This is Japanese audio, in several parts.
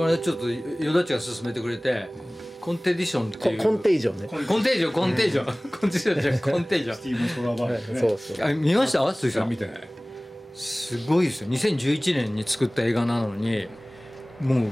これちょっとよだちが勧めてくれてコンテディションっていう。コンテージョンね。コンテージョンコンテージョン。コンテージョン コンテージョン。スティーブン・ソラーバーですねそうそう。あ見ました？鈴木さん見てない？すごいですよ。2011年に作った映画なのにもう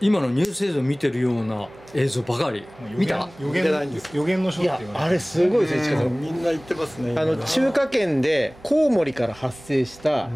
今のニュース映像見てるような映像ばかり。見た予言ないんです予言の書てあれすごいですね。近さんみんな言ってますねあの中華圏でコウモリから発生した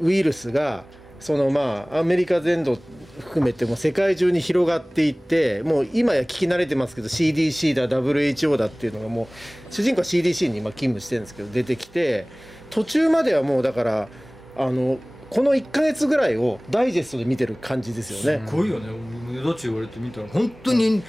ウイルスがそのまあアメリカ全土含めても世界中に広がっていってもう今や聞き慣れてますけど CDC だ WHO だっていうのがもう主人公は CDC に今勤務してるんですけど出てきて途中まではもうだからあのこの1か月ぐらいをダイジェストで見てる感じですよね。すごいよねよだち言われてみたら本当に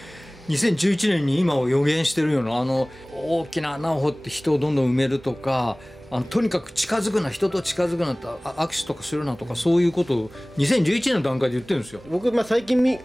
2011年に今を予言してるようなあの大きな穴を掘って人をどんどん埋めるとかあのとにかく近づくな人と近づくなとあ握手とかするなとかそういうことを2011年の段階で言ってるんですよ。僕、まあ、最近み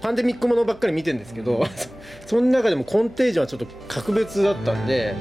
パンデミックものばっかり見てるんですけど、その中でもコンテージョンはちょっと格別だったんで、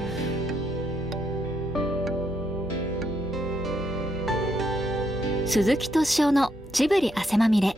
鈴木敏夫のジブリ汗まみれ。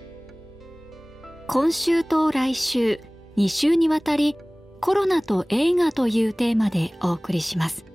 今週と来週2週にわたりコロナと映画というテーマでお送りします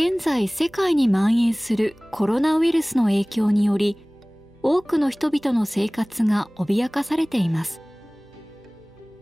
現在世界に蔓延するコロナウイルスの影響により多くの人々の生活が脅かされています。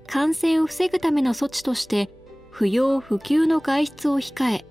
感染を防ぐための措置として不要不急の外出を控え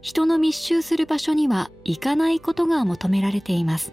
人の密集する場所には行かないことが求められています。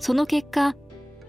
その結果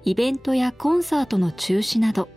イベントやコンサートの中止など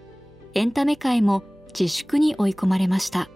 エンタメ界も自粛に追い込まれました。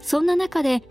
そんな中で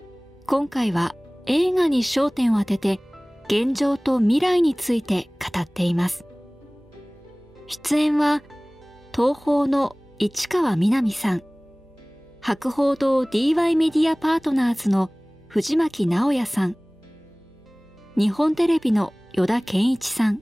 今回は映画に焦点を当てて現状と未来について語っています。出演は東宝の市川みなみさん。博報堂 DY メディアパートナーズの藤巻直也さん。日本テレビの依田健一さん。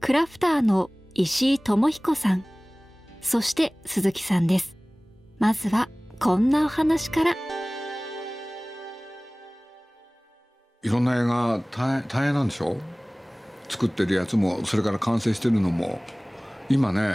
クラフターの石井智彦さん。そして鈴木さんです。まずはこんなお話から。いろんな映画大変大変なんでしょ？作ってるやつもそれから完成してるのも。今ね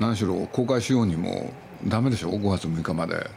何しろ公開しようにもダメでしょ？5月6日まで。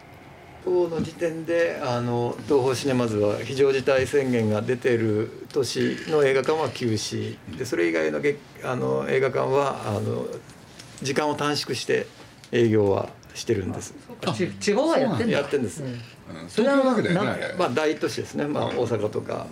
今日の時点であの東宝シネマズは非常事態宣言が出てる年の映画館は休止。でそれ以外の劇あの映画館はあの時間を短縮して営業はしてるんです。地方はやってんだ。やってるんです、うん。東京だけだよねまあ大都市ですね、まあ、大阪とか、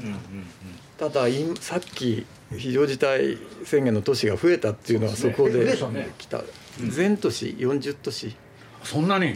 ただ今さっき非常事態宣言の都市が増えたっていうのはそこで来た、全都市40都市そんなに？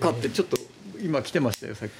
かってちょっと今来てましたよさっき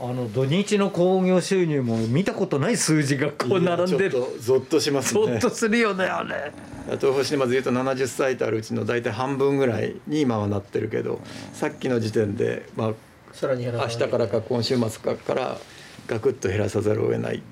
あの土日の興行収入も見たことない数字がこう並んでる。ちょっとゾッとしますね。ゾッとするよねあれ。東宝シネマズ言うと70サイトあるうちの大体半分ぐらいに今はなってるけどさっきの時点で、まあ、さらに減ら明さない。日からか今週末かからガクッと減らさざるを得ない。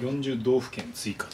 40道府県追加。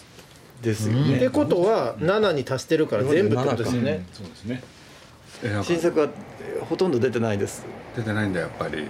ですよね。ってことは7に足してるから全部ってことですよね。そうですね。新作はほとんど出てないです。出てないんだやっぱり。で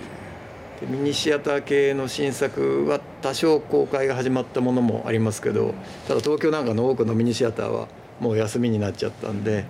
ミニシアター系の新作は多少公開が始まったものもありますけどただ東京なんかの多くのミニシアターはもう休みになっちゃったんで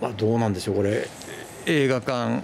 まあどうなんでしょうこれ映画館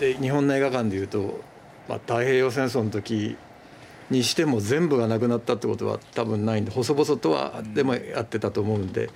で日本の映画館でいうと、まあ、太平洋戦争の時にしても全部がなくなったってことは多分ないんで細々とはでもやってたと思うんで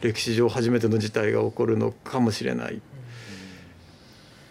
歴史上初めての事態が起こるのかもしれない。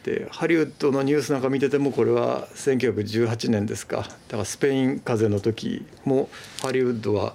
でハリウッドのニュースなんか見ててもこれは1918年ですか。だからスペイン風邪の時もハリウッドは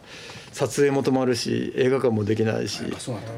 撮影も止まるし映画館もできないし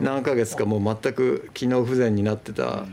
何ヶ月かもう全く機能不全になってた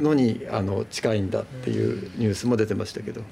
のにあの近いんだっていうニュースも出てましたけど。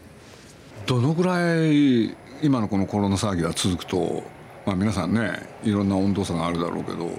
どのぐらい今のこのコロナ騒ぎが続くと、まあ、皆さんねいろんな温度差があるだろうけど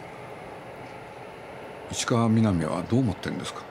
石川みなみはどう思ってるんですか？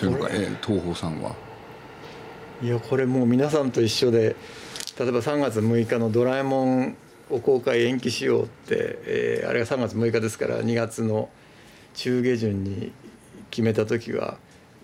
というか、えー東宝さんは。いやこれもう皆さんと一緒で例えば3月6日の「ドラえもん」を公開延期しようって、えーあれが3月6日ですから2月の中下旬に決めた時は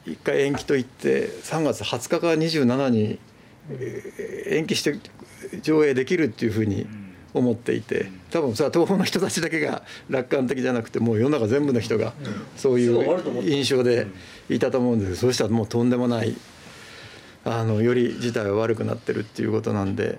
一回延期といって3月20日から27に、延期して上映できるっていうふうに思っていて多分さ東方の人たちだけが楽観的じゃなくてもう世の中全部の人がそういう印象でいたと思うんです。けどそうしたらもうとんでもないあのより事態は悪くなってるっていうことなんで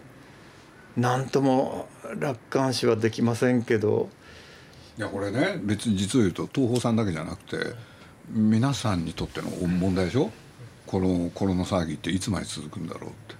何とも楽観視はできませんけどいやこれね別に実を言うと東宝さんだけじゃなくて皆さんにとっての問題でしょ？このコロナ騒ぎっていつまで続くんだろうって。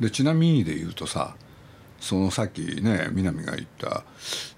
でちなみにで言うとさそのさっきね南が言った、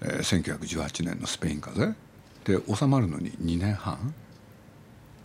えー、1918年のスペイン風邪で収まるのに2年半？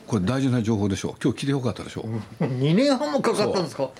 これ大事な情報でしょ今日来てよかったでしょ、う。2年半もかかったんですか？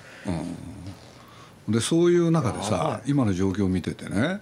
うん、でそういう中でさ今の状況を見ててね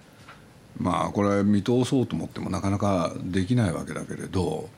まあこれ見通そうと思ってもなかなかできないわけだけれど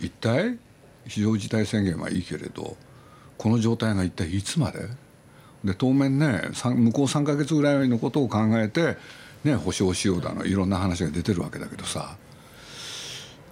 一体非常事態宣言はいいけれどこの状態が一体いつまで？で当面ね向こう3か月ぐらいのことを考えて、ね、保証しようだのいろんな話が出てるわけだけどさ。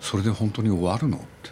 それで本当に終わるのって。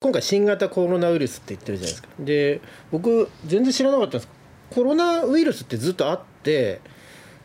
今回新型コロナウイルスって言ってるじゃないですか。で僕全然知らなかったんです。コロナウイルスってずっとあって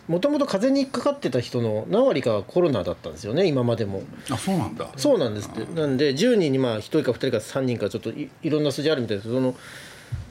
もともと風邪にかかってた人の何割かはコロナだったんですよね今までも。あそうなんだ。そうなんですって。なんで10人にまあ1人か2人か3人かちょっといろんな数字あるみたいですその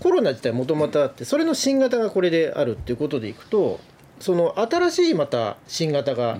コロナ自体もともとあってそれの新型がこれであるっていうことでいくとその新しいまた新型が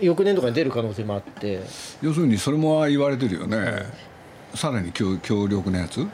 翌年とかに出る可能性もあって、要するにそれも言われてるよね、さらに強強力なやつ、はい。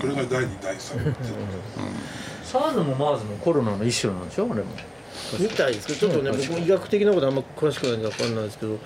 それが第2第3、うん、SARS も MERS もコロナの一種なんでしょあれも。みたいですけどちょっとね僕も医学的なことあんま詳しくないんで分かんないですけど。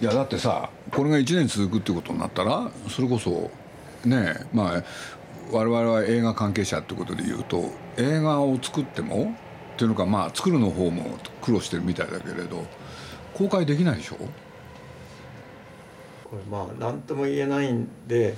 いやだってさこれが1年続くってことになったらそれこそねまあ我々は映画関係者ってことで言うと映画を作ってもっていうのかまあ作るの方も苦労してるみたいだけれど公開できないでしょ？これまあ何とも言えないんで、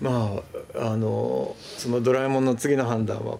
うん、まああのその「ドラえもん」の次の判断は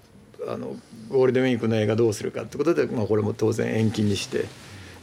あのゴールデンウィークの映画どうするかってことで、まあ、これも当然延期にして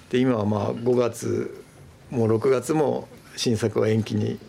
で今はまあ5月もう6月も新作は延期に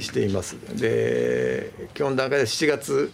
しています。で今日の段階で7月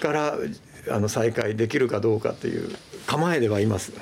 からあの再開できるかどうかという構えではいます、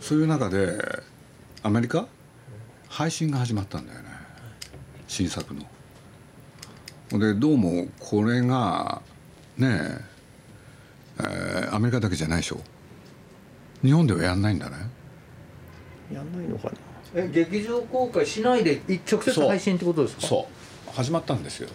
そういう中でアメリカ？配信が始まったんだよね。新作の。でどうもこれがねえー、アメリカだけじゃないでしょ。日本ではやんないんだね。やんないのかな。え劇場公開しないで直接配信ってことですか？そう始まったんですよ、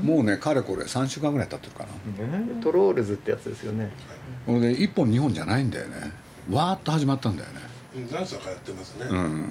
うん、もうねかれこれ3週間ぐらい経ってるかな、トロールズってやつですよね。これで1本2本じゃないんだよね。わーっと始まったんだよね。何作かやってますね。うん。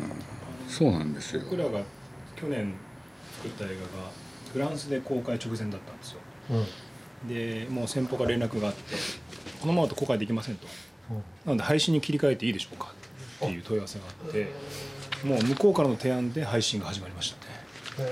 そうなんですよ。僕らが去年作った映画がフランスで公開直前だったんですよ、うん、でもう先方から連絡があってこのままと公開できませんと、うん、なので配信に切り替えていいでしょうか。っていう問い合わせがあってもう向こうからの提案で配信が始まりましたね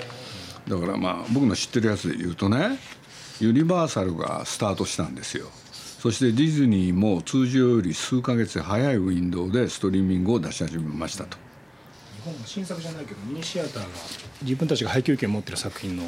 だからまあ僕の知ってるやつで言うとねユニバーサルがスタートしたんですよ。そしてディズニーも通常より数か月早いウィンドウでストリーミングを出し始めましたと。日本は新作じゃないけどミニシアターが自分たちが配給権を持ってる作品の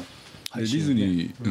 ディズニー、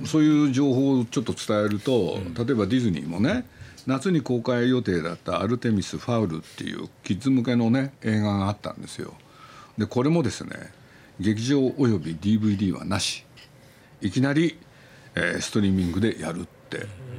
うん、そういう情報をちょっと伝えると、例えばディズニーもね夏に公開予定だった「アルテミス・ファウル」っていうキッズ向けのね映画があったんですよ。でこれもですね劇場および DVD はなし。いきなり、えー、ストリーミングでやるって。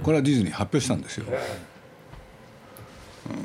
これはディズニー発表したんですよ、うん、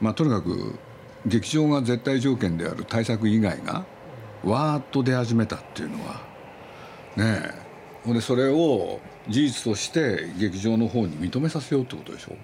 まあとにかく劇場が絶対条件である対策以外がわーっと出始めたっていうのはねえ。ほんでそれを事実として劇場の方に認めさせようってことでしょ。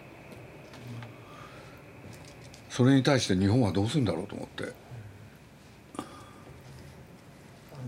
それに対して日本はどうするんだろうと思って。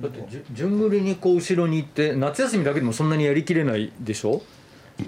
だって順繰りにこう後ろに行って夏休みだけでもそんなにやりきれないでしょ？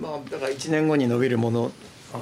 まあだから1年後に伸びるもの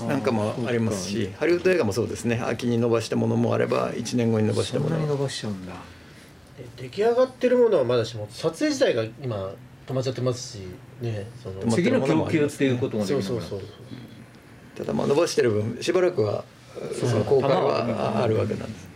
なんかもありますしハリウッド映画もそうですね。秋に伸ばしたものもあれば1年後に伸ばしたものそんなに伸ばしちゃうんだ。出来上がってるものはまだしも撮影自体が今止まっちゃってますしねその次の供給っていうこともできなそうそうそうただまあ伸ばしてる分しばらくはその効果はあるわけなんです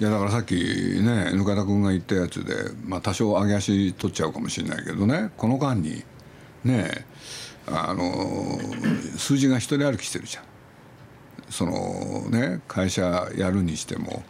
いやだからさっきねぬかた君が言ったやつで、まあ、多少上げ足取っちゃうかもしれないけどねこの間にねあの数字が一人歩きしてるじゃん。そのね会社やるにしても、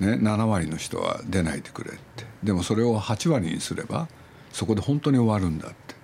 ね、7割の人は出ないでくれって。でもそれを8割にすればそこで本当に終わるんだって。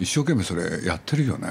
一生懸命それやってるよね、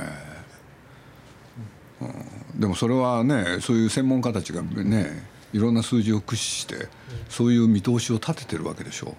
うん、でもそれはねそういう専門家たちがねいろんな数字を駆使してそういう見通しを立ててるわけでしょ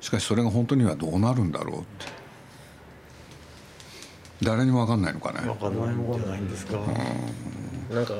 う。しかしそれが本当にはどうなるんだろうって。誰にも分かんないのかね。分かんないんじゃないんですか、うん、なんか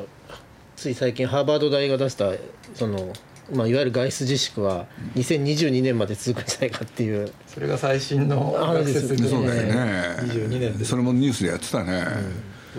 つい最近ハーバード大が出したそのまあ、いわゆる外出自粛は2022年まで続くんじゃないかっていう。それが最新の学説でそうだよね。22年でそれもニュースでやってたね、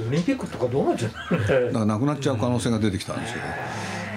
オリンピックとかどうなっちゃうだからなくなっちゃう可能性が出てきたんですよ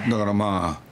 だからまあ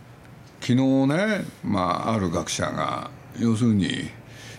昨日ね、まあ、ある学者が要するに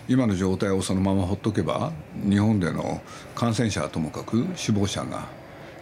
今の状態をそのままほっとけば日本での感染者はともかく死亡者が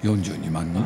42万人。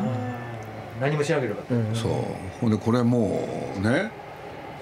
何もしなければ、うん、そう。ほんでこれもうね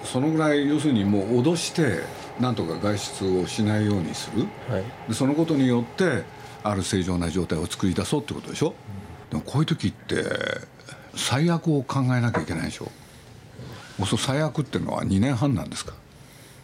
そのぐらい要するにもう脅してなんとか外出をしないようにする、はい、でそのことによってある正常な状態を作り出そうってことでしょ、うん、でもこういう時って最悪を考えなきゃいけないでしょ。うそ最悪っていうのは2年半なんですか。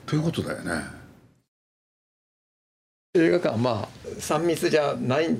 ということだよね。映画館まあ3密じゃないっ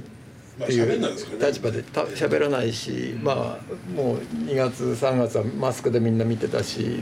ていう立場で喋らないし、まあもう2月3月はマスクでみんな見てたし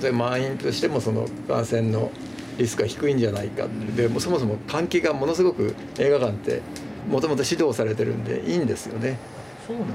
例えば満員としてもその感染のリスクが低いんじゃないかでもそもそも換気がものすごく映画館ってもともと指導されてるんでいいんですよね。そうなん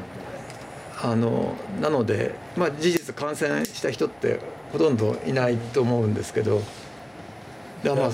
あのなので、まあ、事実感染した人ってほとんどいないと思うんですけどだまあ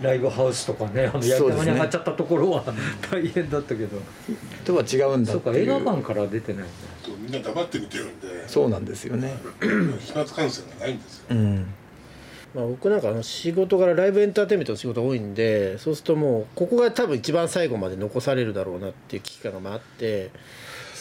ライブハウスとかねあのやり玉に上がっちゃったところは大変だったけど。とは違うんだそうか映画館から出てない。んだそうみんな黙って見てるんでそうなんですよね。飛沫感染がないんですよ、うん。まあ、僕なんかあの仕事からライブエンターテインメントの仕事が多いんでそうするともうここが多分一番最後まで残されるだろうなっていう危機感があって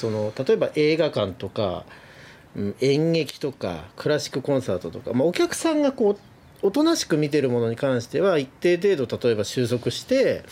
その例えば映画館とか、うん、演劇とかクラシックコンサートとか、まあ、お客さんがこうおとなしく見てるものに関しては一定程度例えば収束して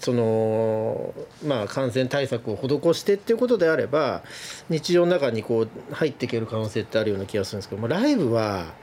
そのまあ感染対策を施してっていうことであれば日常の中にこう入っていける可能性ってあるような気がするんですけどもライブは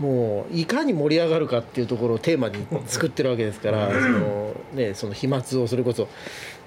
もういかに盛り上がるかっていうところをテーマに作ってるわけですからその、ね、その飛沫をそれこそ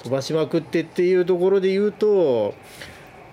飛ばしまくってっていうところで言うと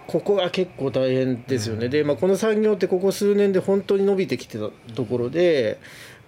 ここが結構大変ですよね、うん、で、まあ、この産業ってここ数年で本当に伸びてきてたところで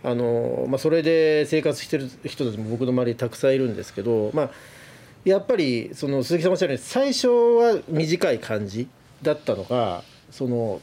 あの、まあ、それで生活してる人たちも僕の周りにたくさんいるんですけど、まあ、やっぱりその鈴木さんおっしゃるように最初は短い感じだったのがその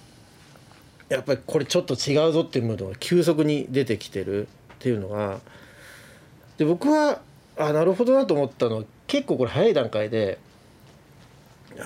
やっぱりこれちょっと違うぞっていうムードが急速に出てきてるっていうのがで僕はあなるほどなと思ったのは結構これ早い段階で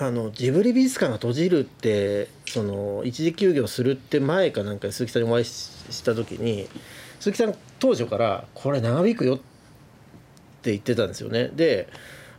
あのジブリ美術館が閉じるってその一時休業するって前かなんか鈴木さんにお会いした時に鈴木さん当初からこれ長引くよって言ってたんですよね。で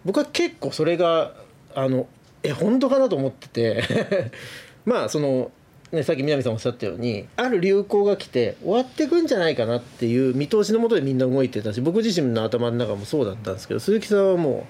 僕は結構それがあのえ本当かなと思ってて。まあそのね、さっき南さんおっしゃったようにある流行が来て終わっていくんじゃないかなっていう見通しのもとでみんな動いてたし僕自身の頭の中もそうだったんですけど鈴木さんはも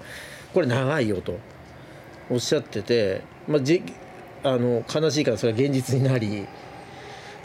うこれ長いよとおっしゃってて、まあ、じあの悲しいからそれが現実になり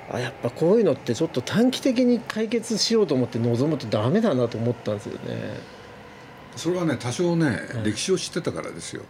あやっぱこういうのってちょっと短期的に解決しようと思って臨むとダメだなと思ったんですよね。それはね多少ね、はい、歴史を知ってたからですよ。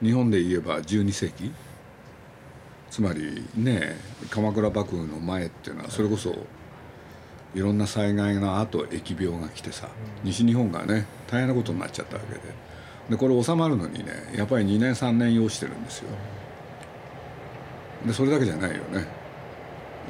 うん、日本で言えば12世紀つまりね鎌倉幕府の前っていうのはそれこそいろんな災害のあと疫病が来てさ、西日本がね大変なことになっちゃったわけで。でこれ収まるのにねやっぱり2年3年要してるんですよ。でそれだけじゃないよね。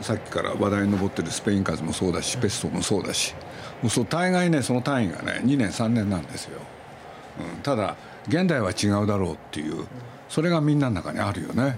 さっきから話題に上ってるスペイン風邪もそうだしペストもそうだし。もうそう大概ねその単位がね2年3年なんですよ、うん、ただ現代は違うだろうっていうそれがみんなの中にあるよね、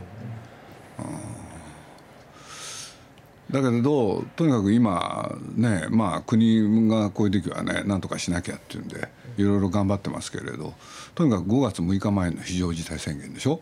うん、だけどとにかく今ねまあ国がこういう時はねなんとかしなきゃっていうんでいろいろ頑張ってますけれどとにかく5月6日前の非常事態宣言でしょ？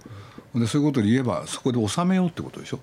でそういうことで言えばそこで収めようってことでしょ？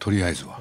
とりあえずは。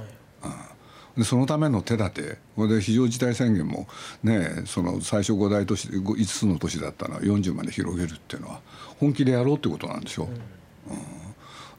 うん、でそのための手立てこれで非常事態宣言もねその最初5大都市5つの都市だったのは40まで広げるっていうのは本気でやろうってことなんでしょ？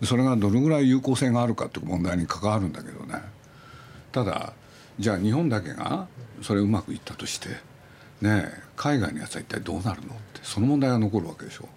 うん、それがどのぐらい有効性があるかっていう問題に関わるんだけどねただじゃあ日本だけがそれうまくいったとしてね海外のやつは一体どうなるのってその問題が残るわけでしょ。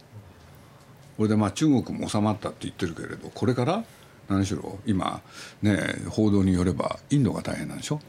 これでまあ中国も収まったって言ってるけれどこれから何しろ今ね報道によればインドが大変なんでしょ。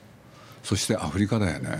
そしてアフリカだよね。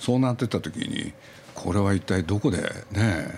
そうなってった時にこれは一体どこでね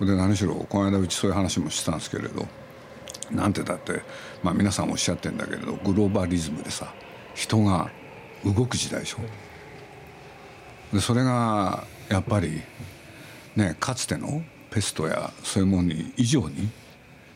で何しろこの間うちそういう話もしてたんですけれどなんてだって、まあ、皆さんおっしゃってんだけれどグローバリズムでさ人が動く時代でしょでそれがやっぱりねかつてのペストやそういうものに以上に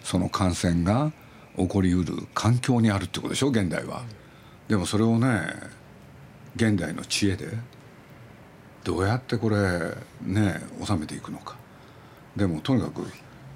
その感染が起こりうる環境にあるってことでしょ現代は。でもそれをね現代の知恵でどうやってこれね収めていくのかでもとにかく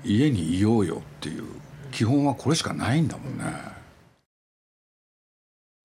家にいようよっていう基本はこれしかないんだもんね。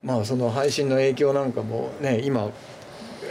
まあその配信の影響なんかもね今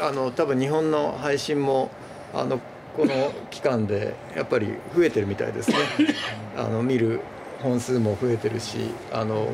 あの多分日本の配信もあのこの期間でやっぱり増えてるみたいですね。あの見る本数も増えてるしあの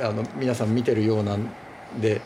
あの皆さん見てるようなんで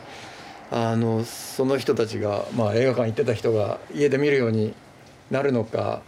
あのその人たちが、まあ、映画館行ってた人が家で見るようになるのか、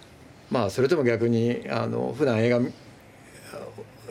まあ、それとも逆にあの普段映画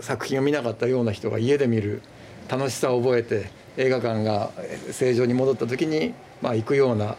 作品を見なかったような人が家で見る楽しさを覚えて映画館が正常に戻った時に、まあ、行くような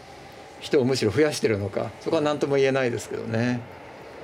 人をむしろ増やしてるのかそこは何とも言えないですけどね。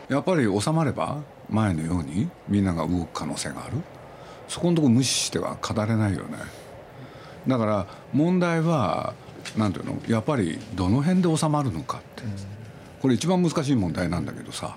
やっぱり収まれば前のようにみんなが動く可能性がある。そこのとこ無視しては語れないよね。だから問題は何ていうのやっぱりどの辺で収まるのかって。これ一番難しい問題なんだけどさ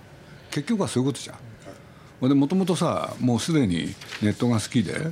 結局はそういうことじゃん。でもともとさもうすでにネットが好きで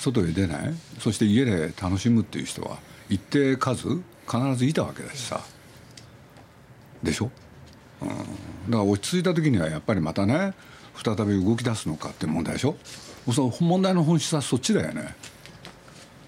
外へ出ない？そして家で楽しむっていう人は一定数必ずいたわけだしさ。でしょ、うん、だから落ち着いた時にはやっぱりまたね再び動き出すのかって問題でしょ？その問題の本質はそっちだよね。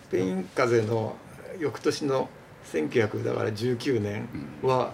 スペイン風邪の翌年の1919年は、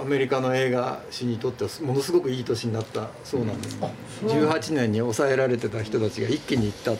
アメリカの映画史にとってはものすごくいい年になったそうなんです、うん、18年に抑えられてた人たちが一気にいった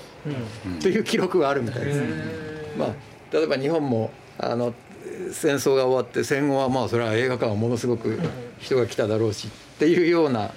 という記録があるみたいです、まあ、例えば日本もあの戦争が終わって戦後はまあそれは映画館はものすごく人が来ただろうしっていうような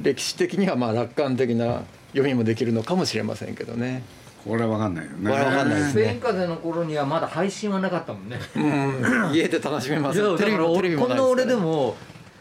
歴史的にはまあ楽観的な読みもできるのかもしれませんけどね。これは分かんないよね。これは分かんないですね。スペイン風邪の頃にはまだ配信はなかったもんね。うん、家で楽しめます。テレビテレビもこんな俺でも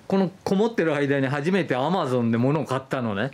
このこもってる間に初めてアマゾンで物を買ったのね。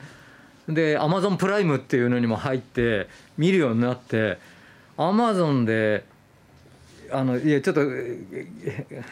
でアマゾンプライムっていうのにも入って見るようになってアマゾンであのいやちょっと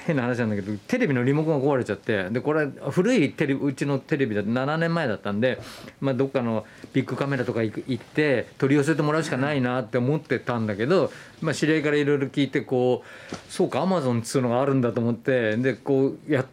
変な話なんだけどテレビのリモコンが壊れちゃってでこれ古いテレビうちのテレビだと7年前だったんで、まあ、どっかのビッグカメラとか行って取り寄せてもらうしかないなって思ってたんだけど、まあ、知り合いからいろいろ聞いてこうそうかアマゾンっつうのがあるんだと思ってでこうや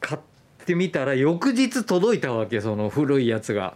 買ってみたら翌日届いたわけその古いやつが。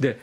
で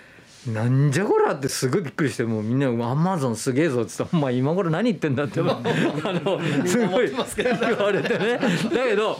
なんじゃこらってすごいびっくりしてもうみんな「アマゾンすげえぞ」っつって「お前今頃何言ってんだ」って あのすごい言われてね。だけど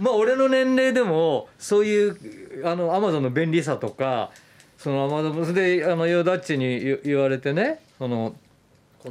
まあ俺の年齢でもそういうあのアマゾンの便利さとかそのアマゾンであのヨダッチに言われてねその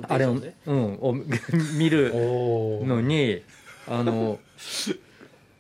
あれを,、うん、を 見るのにあの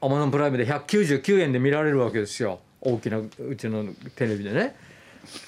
アマゾンプライムで199円で見られるわけですよ。大きなうちのテレビでね。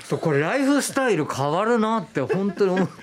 そうこれライフスタイル変わるなって本当に思った。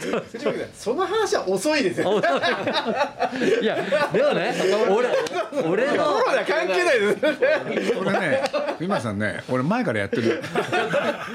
その話は遅いですよいやでもね俺俺の。コロナ関係ないです俺ね今さんね俺前からやってる。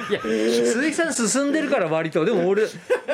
いや鈴木さん進んでるから割と。でも俺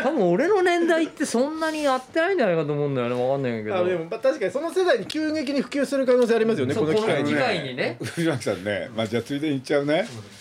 多分俺の年代ってそんなにやってないんじゃないかと思うんだよね。分かんないけど。あでも確かにその世代に急激に普及する可能性ありますよねこの機会に。ねにね。藤巻さんねまあじゃあついでに言っちゃうね、うん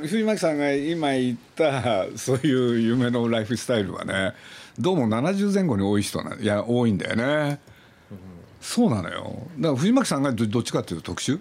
藤巻さんが今言ったそういう夢のライフスタイルはねどうも70前後に多い人ないや多いんだよね、うん、そうなのよ。だから藤巻さんがどっちかっていうと特殊、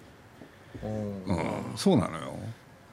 うん、そうなのよ。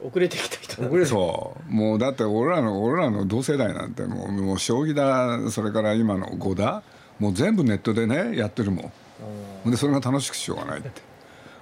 遅れてきた人遅れそう。もうだって俺らの俺らの同世代なんてもうもう将棋だそれから今の碁だもう全部ネットでねやってるもん。でそれが楽しくしようがないって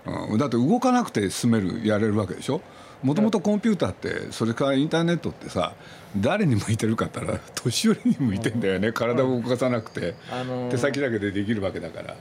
うん、だって動かなくて進めるやれるわけでしょ？もともとコンピューターってそれからインターネットってさ誰に向いてるかって言ったら年寄りに向いてんだよね。体を動かさなくて、あのー手先だけでできるわけだから。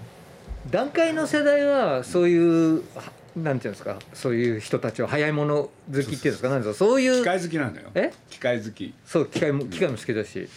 段階の世代はそういうはなんていうんですか？そういう人たちは早いもの好きっていうんですか？なんですか？そういう機械好きなんだよ。え？機械好き。そう機械も機械も好きだし。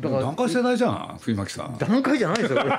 だから段階世代じゃん冬巻さん。段階じゃないですよ。こ れ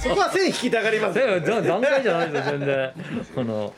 そこは線引きたがりますだからだ段階じゃないですよ全然。あの。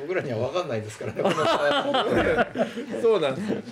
僕らには分かんないですからね そうなんですよ。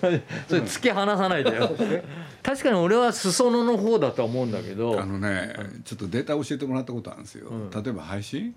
それ突き放さないでよ。確かに俺は裾野の方だとは思うんだけど。あのねちょっとデータ教えてもらったことあるんですよ、うん。例えば配信、ん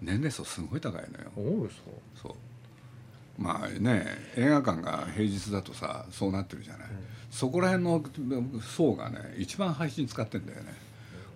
年齢層すごい高いのよ。そうですか？そう。まあね映画館が平日だとさそうなってるじゃない、そこら辺の層がね一番配信使ってんだよね、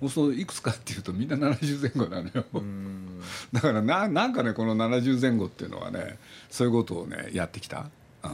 そうするといくつかっていうとみんな70前後なのよ。だからななんかねこの70前後っていうのはねそういうことをねやってきた、うん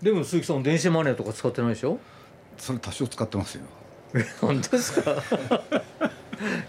でも鈴木さん電子マネーとか使ってないでしょ？それ多少使ってますよ。本当ですか？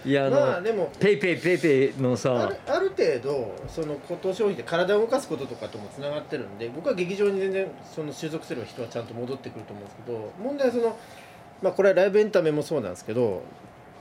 いやあの、まあでもペイペイペイペイのあさるある程度そのコト消費で体を動かすこととかともつながってるんで僕は劇場に全然その所属する人はちゃんと戻ってくると思うんですけど問題はそのまあこれはライブエンタメもそうなんですけど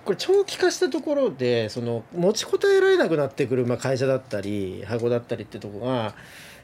これ長期化したところでその持ちこたえられなくなってくるまあ会社だったり箱だったりってとこが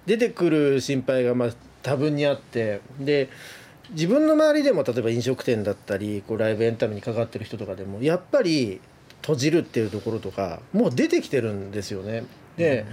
出てくる心配がまあ多分にあってで自分の周りでも例えば飲食店だったりこうライブエンタメに関わってる人とかでもやっぱり閉じるっていうところとかもう出てきてるんですよね。で、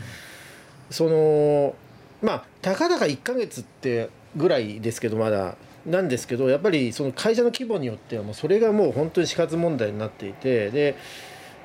そのまあたかだか1ヶ月ってぐらいですけどまだなんですけどやっぱりその会社の規模によってはもうそれがもう本当に死活問題になっていてで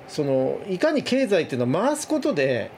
そのいかに経済っていうのを回すことで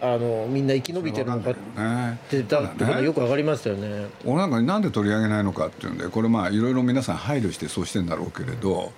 あのみんな生き延びてるのかっねてだってことがよくわかりましたよね。俺なんかなんで取り上げないのかっていうんでこれまあいろいろ皆さん配慮してそうしてんだろうけれど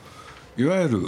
いわゆる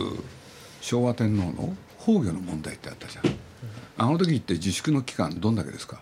昭和天皇の崩御の問題ってあったじゃん。あの時って自粛の期間どんだけですか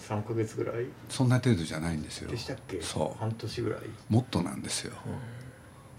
？3ヶ月ぐらい。そんな程度じゃないんですよ。でしたっけ？そう。半年ぐらい。もっとなんですよ。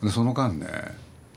でその間ね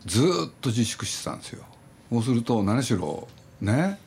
ずーっと自粛してたんですよ。そうすると何しろね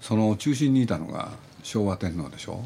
その中心にいたのが昭和天皇でしょ？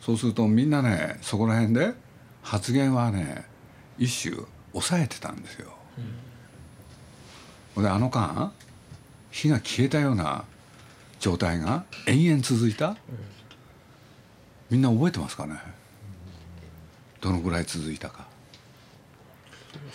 そうするとみんなねそこら辺で発言はね一種抑えてたんですよ、であの間火が消えたような状態が延々続いた、みんな覚えてますかね？どのぐらい続いたか。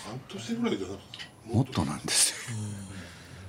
半年ぐらいじゃなかったもっとなんですよ。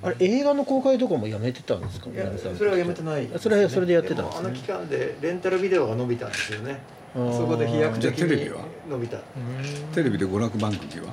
あれ映画の公開とかもやめてたんですか？いやそれはやめてない。それはそれでやってたんですね。もあの期間でレンタルビデオが伸びたんですよね。そこで飛躍的にじゃあテレビは？伸びた。テレビで娯楽番組は？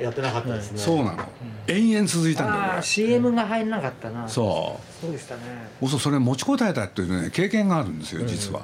やってなかったですね、そうなの。延々続いたんだよこれ。CM が入んなかったな。そう。そうでしたね。そうそれ持ちこたえたっていうね経験があるんですよ実は。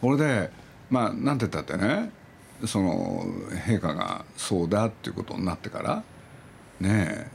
これでまあなんて言ったってねその陛下がそうだっていうことになってからねえ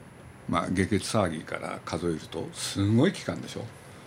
まあ下血騒ぎから数えるとすごい期間でしょ。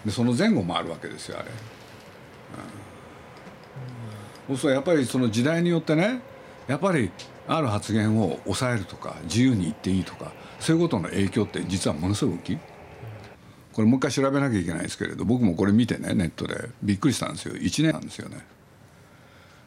でその前後もあるわけですよあれ。うん、そうやっぱりその時代によってねやっぱりある発言を抑えるとか自由に言っていいとかそういうことの影響って実はものすごく大きい。これもう一回調べなきゃいけないですけれど僕もこれ見てねネットで。びっくりしたんですよ。1年なんですよね。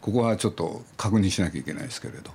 ここはちょっと確認しなきゃいけないですけれど。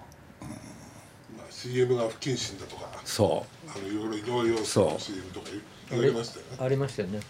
まあ、CM が不謹慎だとかそあのいろいろいろいろそう CM とか言われましたよね。ありましたよね。う。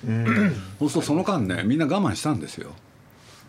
そうするとその間ねみんな我慢したんですよ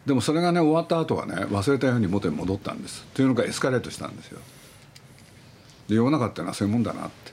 でもそれがね終わった後はね忘れたように元に戻ったんです。というのがエスカレートしたんですよ。で世の中ってのはそういうもんだなって。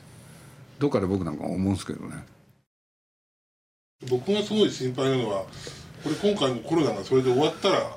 どっかで僕なんか思うんですけどね。僕がすごい心配なのはこれ今回のコロナがそれで終わったら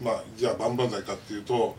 まあじゃあ万々歳かっていうと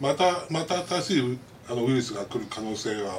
またまた新しいあのウイルスが来る可能性が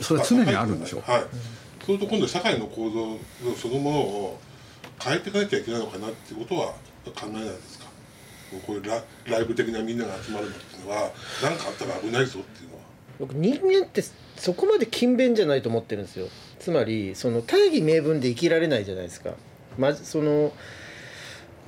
それは常にあるんでしょはい、そうすると今度社会の構造そのものを変えていかなきゃいけないのかなっていうことは考えないですか？こういうラライブ的なみんなが集まるのっていうのは何かあったら危ないぞっていうのは。僕人間ってそこまで勤勉じゃないと思ってるんですよ。つまりその大義名分で生きられないじゃないですか。まその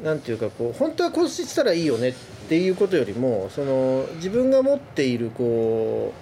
なんていうかこう本当はこうしたらいいよねっていうことよりもその自分が持っているこ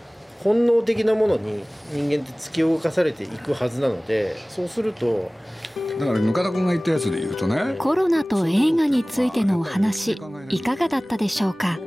う本能的なものに人間って突き動かされていくはずなのでそうするとだからぬか田君が言ったやつで言うとねコロナと映画についてのお話いかがだったでしょうか？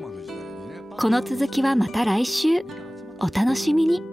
この続きはまた来週。お楽しみに。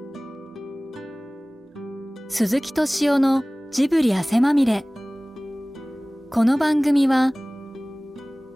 鈴木敏夫のジブリ汗まみれ。この番組は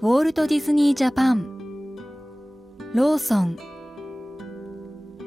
ウォールト・ディズニー・ジャパンローソン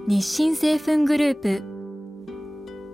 日清製粉グループ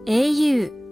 au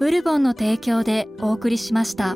ブルボンの提供でお送りしました。